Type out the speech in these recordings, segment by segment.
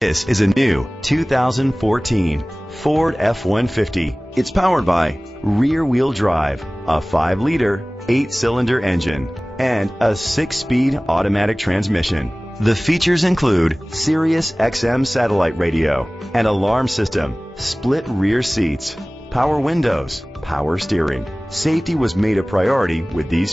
This is a new 2014 Ford F-150. It's powered by rear-wheel drive, a 5-liter, 8-cylinder engine, and a 6-speed automatic transmission. The features include Sirius XM satellite radio, an alarm system, split rear seats, power windows, power steering. Safety was made a priority with these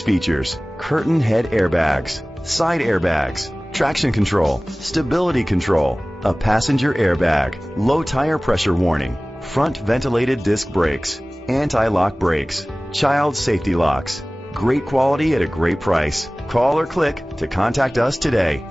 features. Curtain head airbags, side airbags, traction control, stability control, a passenger airbag, low tire pressure warning, front ventilated disc brakes, anti-lock brakes, child safety locks. Great quality at a great price. Call or click to contact us today.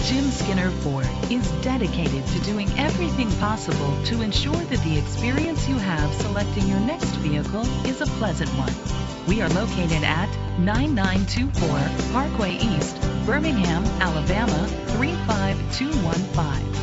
Jim Skinner Ford is dedicated to doing everything possible to ensure that the experience you have selecting your next vehicle is a pleasant one. We are located at 9924 Parkway East, Birmingham, Alabama 35215.